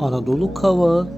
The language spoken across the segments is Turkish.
Anadolu Kavağı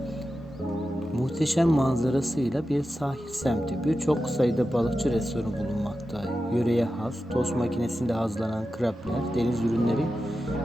muhteşem manzarasıyla bir sahil semti. Birçok sayıda balıkçı restoranı bulunmakta. Yöreye has, tost makinesinde hazlanan krepler, deniz ürünleri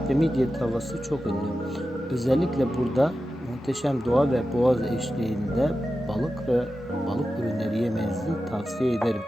ve midye tavası çok ünlü. Özellikle burada muhteşem doğa ve boğaz eşliğinde balık ve balık ürünleri yemenizi tavsiye ederim.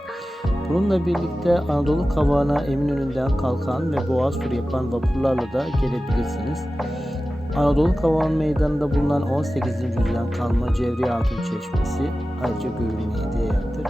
Bununla birlikte Anadolu Kavağı'na Eminönü'nden kalkan ve boğaz turu yapan vapurlarla da gelebilirsiniz. Anadolu Kavağı'nın meydanında bulunan 18. yüzyıldan kalma Cevriye Hatun Çeşmesi ayrıca görülmeye değerdir.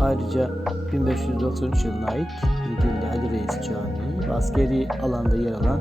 Ayrıca 1593 yılına ait Midilli Ali Reis Camii ve askeri alanda yer alan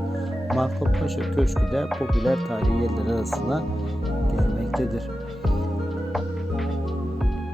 Marco Paşa Köşkü de popüler tarihi yerler arasına gelmektedir.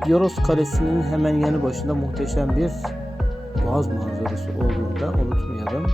Yoros Kalesi'nin hemen yanı başında muhteşem bir boğaz manzarası olduğunu da unutmayalım.